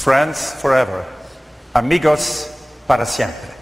Friends forever. Amigos para siempre.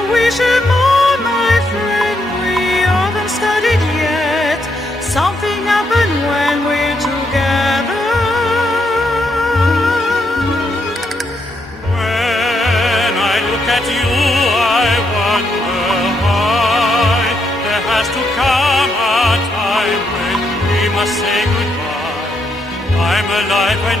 life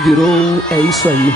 virou É Isso Aí.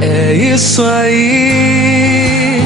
É isso aí.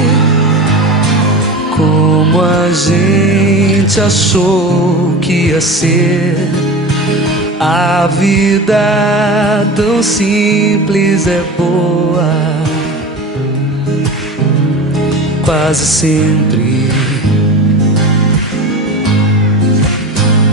Como a gente achou que ia ser. A vida tão simples é boa. Quase sempre.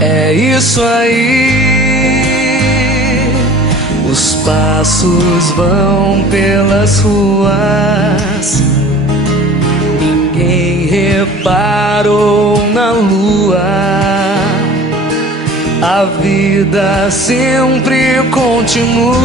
É isso aí. Os passos vão pelas ruas. Ninguém reparou na lua. A vida sempre continua.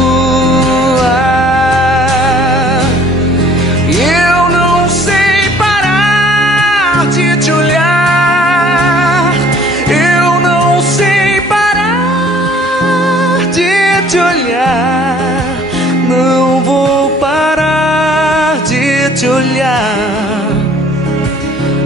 Olhar.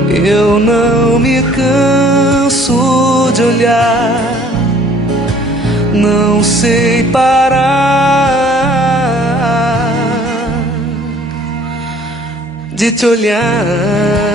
Eu não me canso de olhar. Não sei parar de te olhar.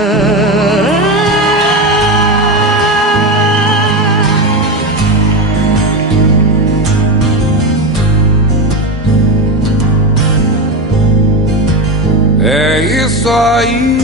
É isso aí.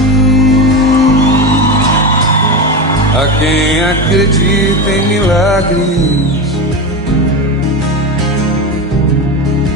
A quem acredita em milagres,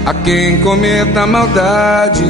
a quem cometa maldades,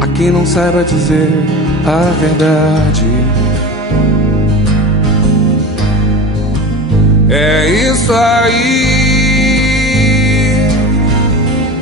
a quem não saiba dizer a verdade. É isso aí.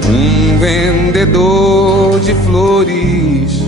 Um vendedor de flores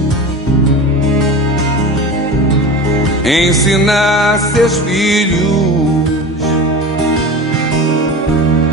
ensinar seus filhos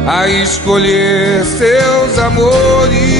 a escolher seus amores.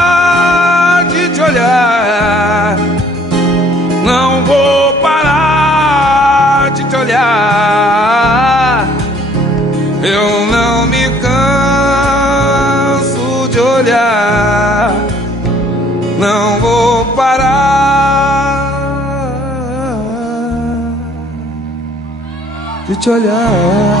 Te olhar.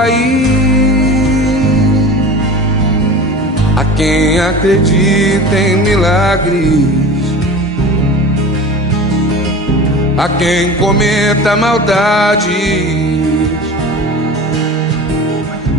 Aí. A quem acredita em milagres, a quem cometa maldades,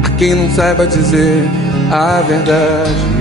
a quem não saiba dizer a verdade.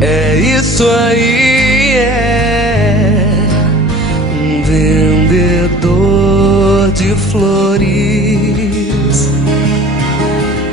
É isso aí, é um vendedor de flores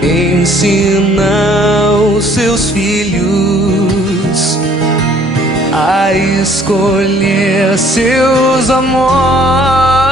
ensina os seus filhos a escolher seus amores.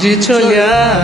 De te olhar.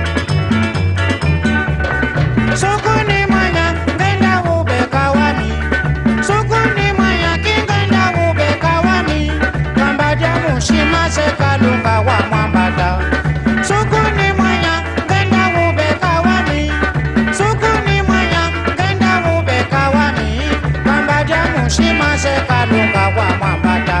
și maseca lunga cu amata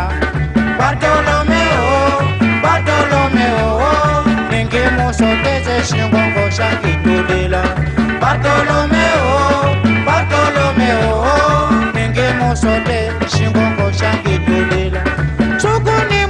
Bartolomeo, Bartolomeo Ninghimo soteze și în gongo șachitudilă Bartolomeo, Bartolomeo Ninghimo soteze și în gongo șachitudilă Suguni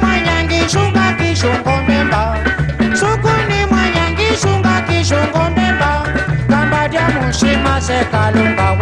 mushi maseca lunga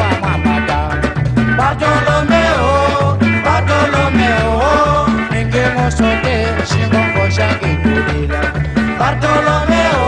Sunday, she gon' go shaggy to the land. Bartolomeo,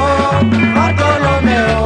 Bartolomeo,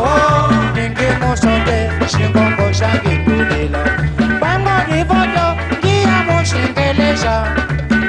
Ningi mo Sunday, she gon' go shaggy to the land. Bango di vojo, kia mo shingelesha.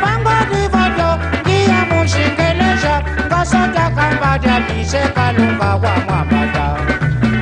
Bango di vojo, kia mo shingelesha. Gosa ja kamba ja bise kalunga wa mwabata.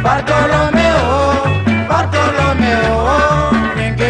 Bartolomeo, Bartolomeo, Ningi.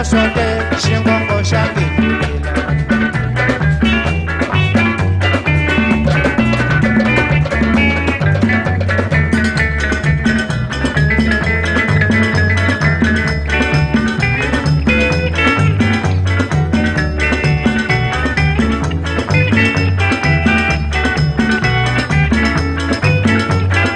我说的星光不闪避。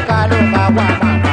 Kalunga Wamana.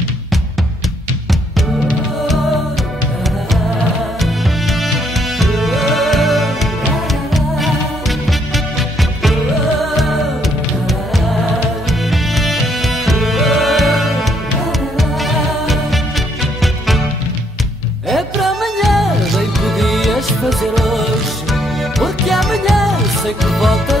Amanhã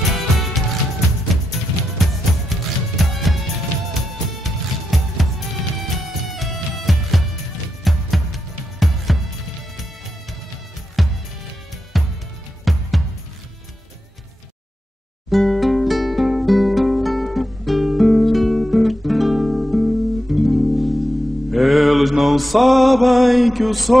sabem que o sonho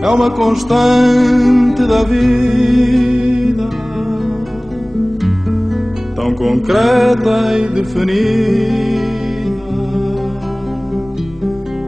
é uma constante da vida, tão concreta e definida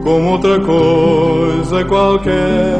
como outra coisa qualquer.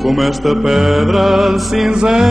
Como esta pedra cinzenta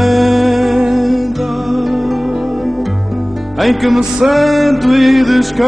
em que me sento e descanso,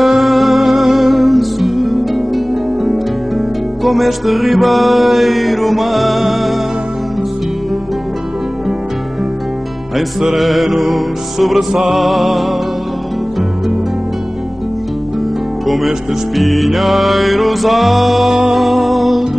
como este ribeiro manso em serenos sobressaltos como estes pinheiros altos,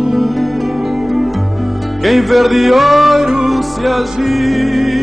que em verde e ouro se agita,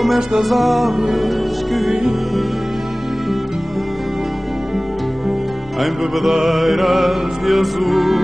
como estas aves que gritam em bebedeiras de azul.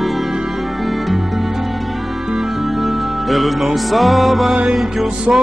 Eles não sabem que o sonho.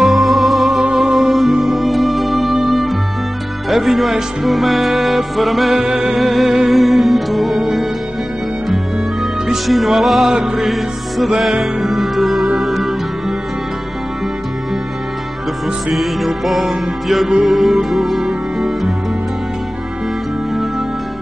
É vinho, é espuma, é fermento, bichinho alacre sedento, focinho pontiagudo,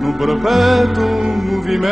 no perpétuo movimento.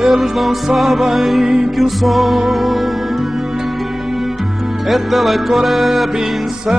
Eles não sabem que o som é telecor, é pincel,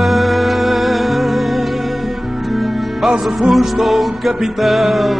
base, fusto ou capitel,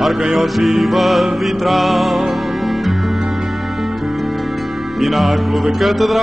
arquem ogiva vitral, pináculo de catedral,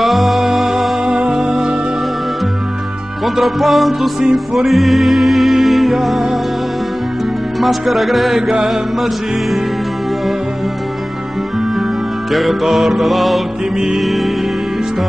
contraponto, sinfonia, máscara grega, magia que retorta da alquimista,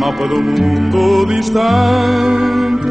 mapa do mundo distante,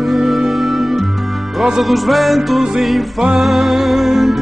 rosa dos ventos infante,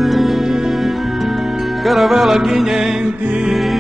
caravela quinhentista,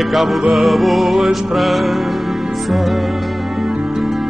é cabo da boa esperança,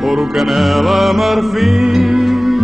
ouro, canela, marfim,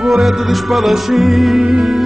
florete de espadachim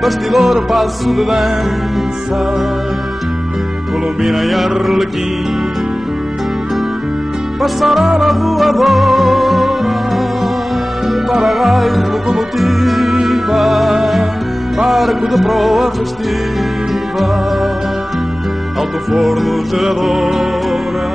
bastidor, passo de dança, Colombina e Arlequim, passarola voadora, para-raio de locomotiva, barco de proa festiva, alto forno geradora,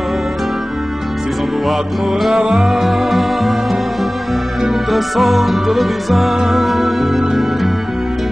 cisão do átomo radar, ultrassom televisão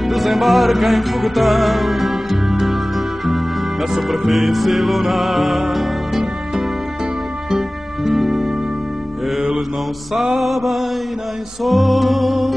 desembarca em foguetão na superfície lunar. Eles não sabem nem sonham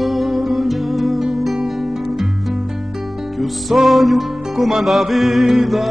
o sonho comanda a vida.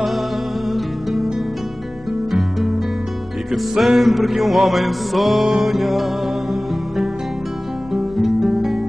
E que sempre que um homem sonha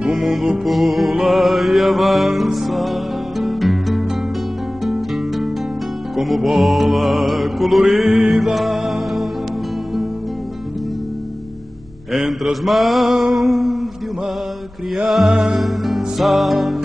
o mundo pula e avança como bola colorida entre as mãos de uma criança.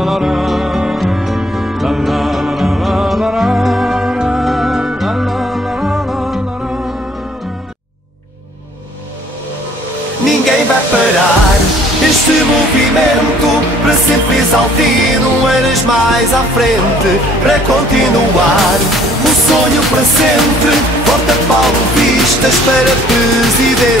mais altino, eras mais à frente para continuar. O sonho presente, volta Paulo Vistas para presidente.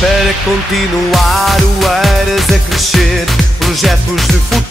Para continuar o Eras a crescer, projetos de futuro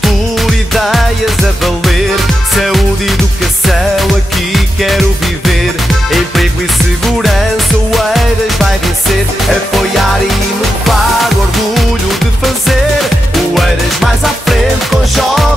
ideias a valer. Saúde e educação, aqui quero viver. Emprego e segurança, o Eiras vai vencer. Apoiar e inovar, orgulho de fazer. O Eiras mais à frente, com jovens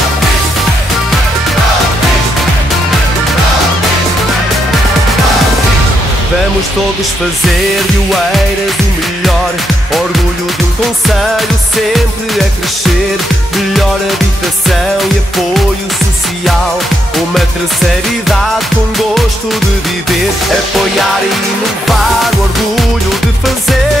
Vamos todos fazer de Oeiras o melhor. Orgulho de um conselho sempre a crescer. Melhor habitação e apoio social. Uma terceira idade com gosto de viver. Apoiar e inovar, orgulho de fazer.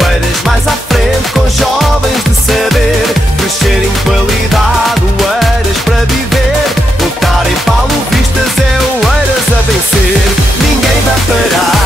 Oeiras mais à frente com jovens de saber. Crescer em qualidade, Oeiras para viver. Votar em Paulo Vistas é Oeiras a vencer. Ninguém vai parar